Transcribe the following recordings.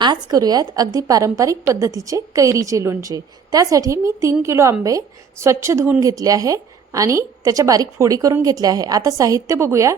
आज करूयात अगदी पारंपरिक पद्धतीचे कैरीचे लोणचे. त्यासाठी मी तीन किलो आंबे स्वच्छ धुवून घेतले आहे आणि त्याच्या बारीक फोडी करून घेतल्या आहे. आता साहित्य बघूया.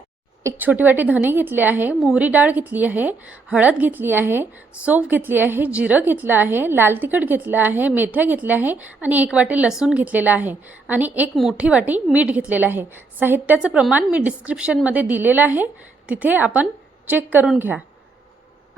एक छोटी वाटी धने घेतले आहे मोहरी डाळ घेतली आहे हळद घेतली आहे सोफ घेतली आहे जिरं घेतलं आहे लाल तिखट घेतलं आहे मेथ्या घेतल्या आहे आणि एक वाटी लसूण घेतलेला आहे आणि एक मोठी वाटी मीठ घेतलेलं आहे. साहित्याचं प्रमाण मी डिस्क्रिप्शनमध्ये दिलेलं आहे. तिथे आपण चेक करून घ्या.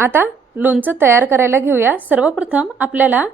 आता लोणचं तयार करायला घेऊया. सर्वप्रथम आपल्याला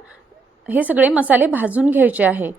हे सगळे मसाले भाजून घ्यायचे आहे.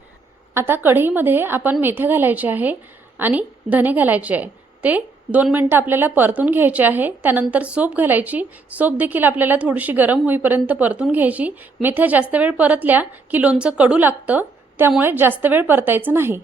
आता कढईमध्ये आपण मेथ्या घालायचे आहे आणि धने घालायचे आहे. ते दोन मिनटं आपल्याला परतून घ्यायचे आहे. त्यानंतर सोप घालायची. सोप देखील आपल्याला थोडीशी गरम होईपर्यंत परतून घ्यायची. मेथ्या जास्त वेळ परतल्या की लोणचं कडू लागतं त्यामुळे जास्त वेळ परतायचं नाही.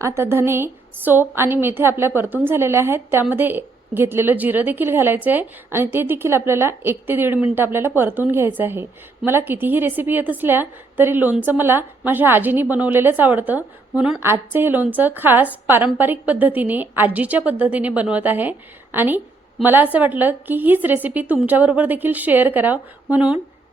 आता धने सोप आणि मेथ्या आपल्या परतून झालेल्या आहेत. त्यामध्ये घेतलेलं जिरं देखील घालायचं आहे आणि ते देखील आपल्याला एक ते दीड मिनटं आपल्याला परतून घ्यायचं आहे. मला कितीही रेसिपी येत असल्या तरी लोणचं मला माझ्या आजीनी बनवलेलंच आवडतं. म्हणून आजचं हे लोणचं खास पारंपरिक पद्धतीने आजीच्या पद्धतीने बनवत आहे. आणि मला असं वाटलं की हीच रेसिपी तुमच्याबरोबर देखील शेअर करावं. म्हणून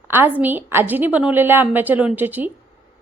आज मी आजीनी बनवलेल्या आंब्याच्या लोणच्याची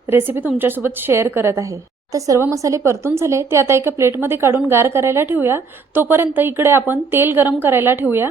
रेसिपी तुमच्यासोबत शेअर करत आहे. तर सर्व मसाले परतून झाले ते आता एका प्लेटमध्ये काढून गार करायला ठेवूया. तोपर्यंत इकडे आपण तेल गरम करायला ठेवूया.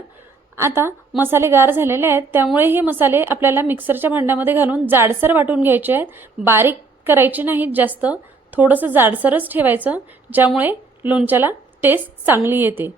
आता मसाले गार झालेले आहेत त्यामुळे हे मसाले आपल्याला मिक्सरच्या भांड्यामध्ये घालून जाडसर वाटून घ्यायचे आहेत. बारीक करायचे नाहीत जास्त थोडंसं जाडसरच ठेवायचं ज्यामुळे लोणच्याला टेस्ट चांगली येते.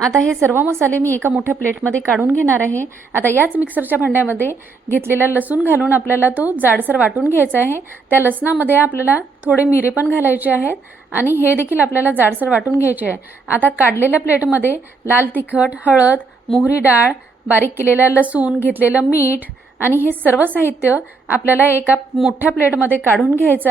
आता हे सर्व मसाले मी एका मोठ्या प्लेटमध्ये काढून घेणार आहे. आता याच मिक्सरच्या भांड्यामध्ये घेतलेला लसूण घालून आपल्याला तो जाडसर वाटून घ्यायचा आहे. त्या लसणामध्ये आपल्याला थोडे मिरे पण घालायचे आहेत आणि हे देखील आपल्याला जाडसर वाटून घ्यायचे आहे. आता काढलेल्या प्लेटमध्ये लाल तिखट हळद मोहरी डाळ बारीक केलेला लसूण घेतलेलं मीठ आणि हे सर्व साहित्य आपल्याला एका मोठ्या प्लेटमध्ये काढून घ्यायचं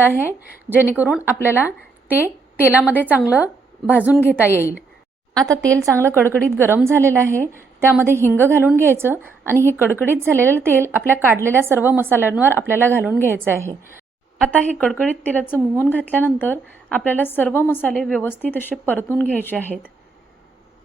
आहे. जेणेकरून आपल्याला ते तेलामध्ये चांगलं भाजून घेता येईल. आता तेल चांगलं कडकडीत गरम झालेलं आहे. त्यामध्ये हिंग घालून घ्यायचं आणि हे कडकडीत झालेलं तेल आपल्या काढलेल्या सर्व मसाल्यांवर आपल्याला घालून घ्यायचं आहे. आता हे कडकडीत तेलाचं मोहन घातल्यानंतर आपल्याला सर्व मसाले व्यवस्थित असे परतून घ्यायचे आहेत.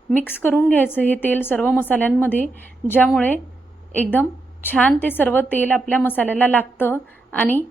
मिक्स करून घ्यायचं हे तेल सर्व मसाल्यांमध्ये ज्यामुळे एकदम छान ते सर्व तेल आपल्या मसाल्याला लागतं आणि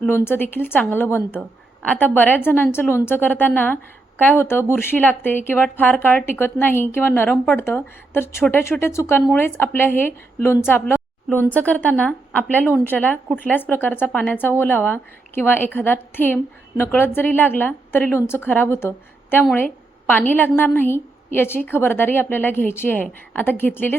लोणचं देखील चांगलं बनतं. आता बऱ्याच जणांचं लोणचं करताना काय होतं बुरशी लागते किंवा फार काळ टिकत नाही किंवा नरम पडतं तर छोट्या छोट्या चुकांमुळेच आपल्या हे लोणचं आपलं लोणचं करताना आपल्या लोणच्याला कुठल्याच प्रकारचा पाण्याचा ओलावा किंवा एखादा थेंब नकळत जरी लागला तरी लोणचं खराब होतं. त्यामुळे पाणी लागणार नाही याची खबरदारी आपल्याला घ्यायची आहे. आता घेतलेले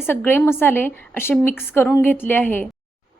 सगळे मसाले असे मिक्स करून घेतले आहे.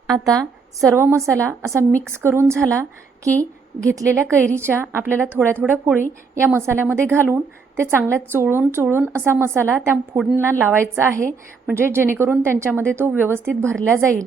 आता सर्व मसाला असा मिक्स करून झाला की घेतलेल्या कैरीच्या आपल्याला थोड्या थोड्या फोडी या मसाल्यामध्ये घालून ते चांगल्या चोळून चोळून असा मसाला त्या फोडींना लावायचा आहे. म्हणजे जेणेकरून त्यांच्यामध्ये तो व्यवस्थित भरला जाईल.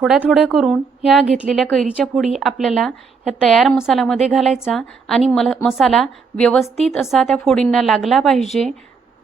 थोड्या थोड्या करून ह्या घेतलेल्या कैरीच्या फोडी आपल्याला ह्या तयार मसाल्यामध्ये घालायचा आणि मल मसाला व्यवस्थित असा त्या फोडींना लागला पाहिजे.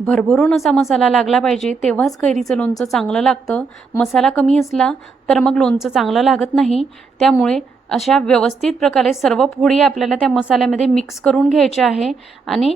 भरभरून असा मसाला लागला पाहिजे. तेव्हाच कैरीचं लोणचं चांगलं लागतं. मसाला कमी असला तर मग लोणचं चांगलं लागत नाही. त्यामुळे अशा व्यवस्थित प्रकारे सर्व फोडी आपल्याला त्या मसाल्यामध्ये मिक्स करून घ्यायच्या आहे आणि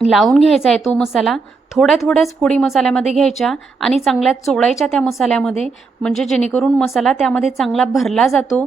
लावून घ्यायचा आहे तो मसाला. थोड्या थोड्याच फोडी मसाल्यामध्ये घ्यायच्या आणि चांगल्या चोळायच्या त्या मसाल्यामध्ये म्हणजे जेणेकरून मसाला त्यामध्ये चांगला भरला जातो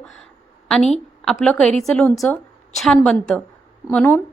आणि आपलं कैरीचं लोणचं छान बनतं. म्हणून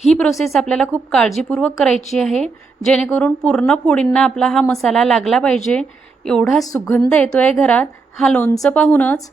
ही प्रोसेस आपल्याला खूप काळजीपूर्वक करायची आहे जेणेकरून पूर्ण फोडींना आपला हा मसाला लागला पाहिजे. एवढा सुगंध येतो आहे घरात. हा लोणचं पाहूनच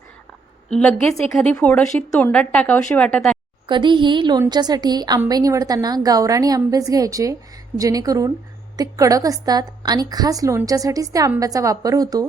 लगेच एखादी फोड अशी तोंडात टाकावशी वाटत आहे. कधीही लोणच्यासाठी आंबे निवडताना गावराणी आंबेच घ्यायचे जेणेकरून ते कडक असतात आणि खास लोणच्यासाठीच त्या आंब्याचा वापर होतो.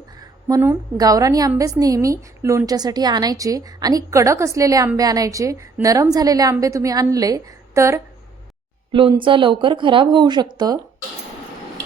म्हणून गावरानी आंबेच नेहमी लोणच्यासाठी आणायचे आणि कडक असलेले आंबे आणायचे. नरम झालेले आंबे तुम्ही आणले तर लोणचं लवकर खराब होऊ शकतं.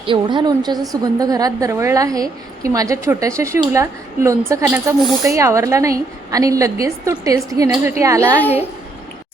एवढा लोणच्याचा सुगंध घरात दरवळला आहे की माझ्या छोट्याशा शिवला लोणचं खाण्याचा मोह काही आवरला नाही आणि लगेच तो टेस्ट घेण्यासाठी आला आहे.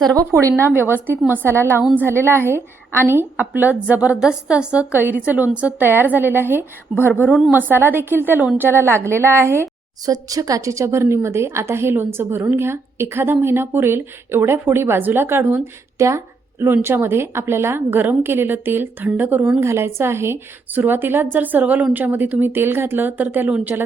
सर्व फोडींना व्यवस्थित मसाला लावून झालेला आहे आणि आपलं जबरदस्त असं कैरीचं लोणचं तयार झालेलं आहे. भरभरून मसाला देखील त्या लोणच्याला लागलेला आहे. स्वच्छ काचेच्या भरणीमध्ये आता हे लोणचं भरून घ्या. एखादा महिना पुरेल एवढ्या फोडी बाजूला काढून त्या लोणच्यामध्ये आपल्याला गरम केलेलं तेल थंड करून घालायचं आहे. सुरुवातीलाच जर सर्व लोणच्यामध्ये तुम्ही तेल घातलं तर त्या लोणच्याला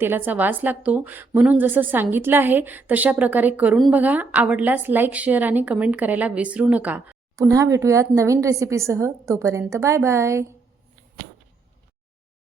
तेलाचा वास लागतो. म्हणून जसं सांगितलं आहे तशा प्रकारे करून बघा. आवडल्यास लाईक शेअर आणि कमेंट करायला विसरू नका. पुन्हा भेटूयात नवीन रेसिपीसह तोपर्यंत बाय बाय